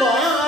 꽝!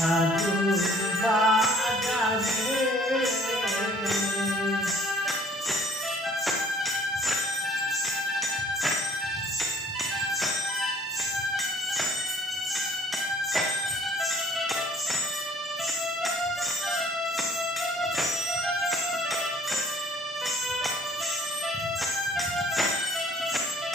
সাধু বাজারে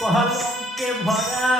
पहलों के भरा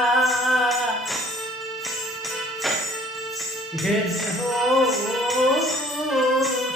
हो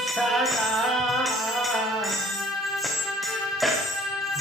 सारा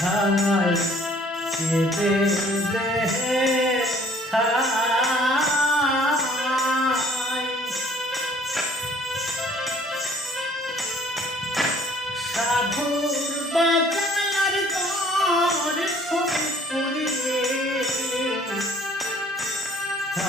धन के दे था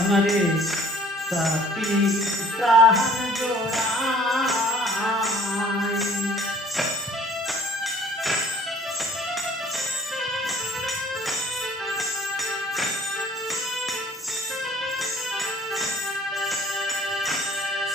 amarês tapi tahan jorai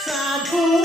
sabu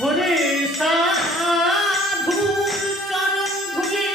ওরে সাধুর চরণ ধুলি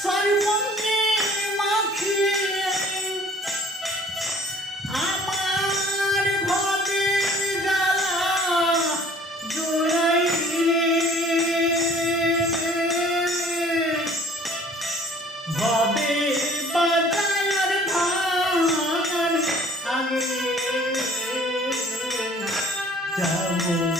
সর্বঙ্গে মাখিয়ে আমার ভবে জ্বালা জোড়াই ভবে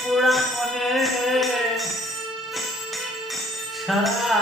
পোড়া মনে সারা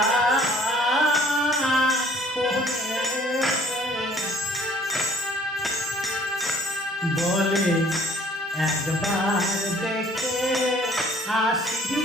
বলে একবার দেখে আসি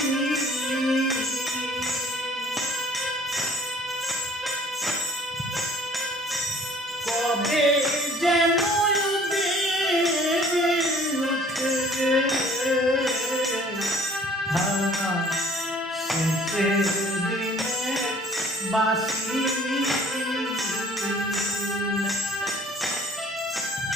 বাসি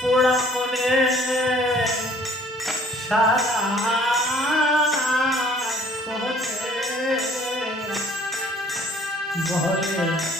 পোড়া মনে সারা বহলে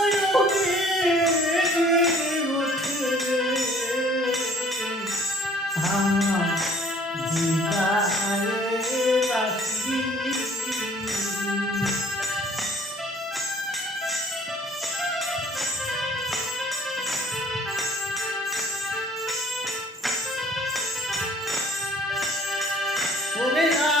我们啊。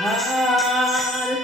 হার।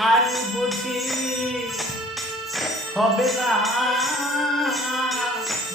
আর বুঝি হবে না।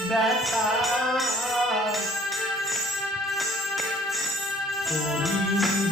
ব্যথা।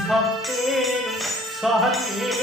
ভক্তের সহজে।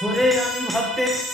ঘুরে আমি ভক্তের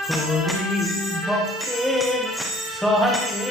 হরি ভক্তের সহায়ে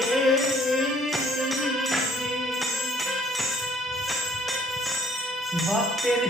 ভক্তের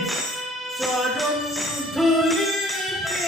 চরণ ধুলিতে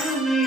আমি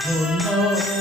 ধন্য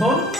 전혀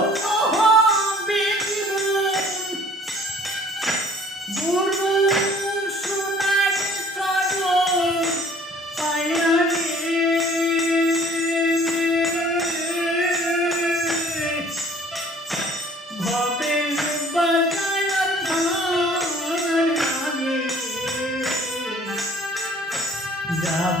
যাব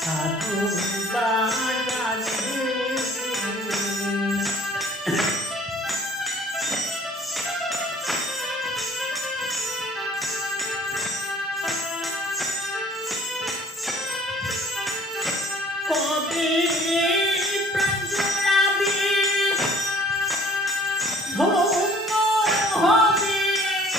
সাধু বাঙালি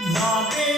বাবে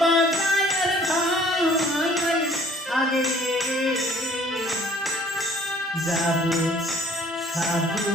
বাজায়ের ভাঙার আগে। যাব সাধু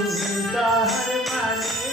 দরবারে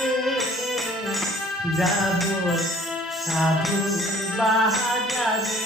যাব সাধু বাজারে